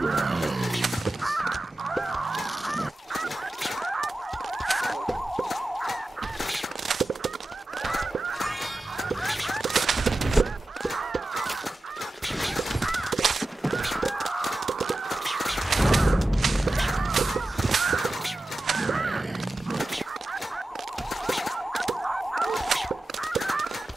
Round.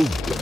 Oh.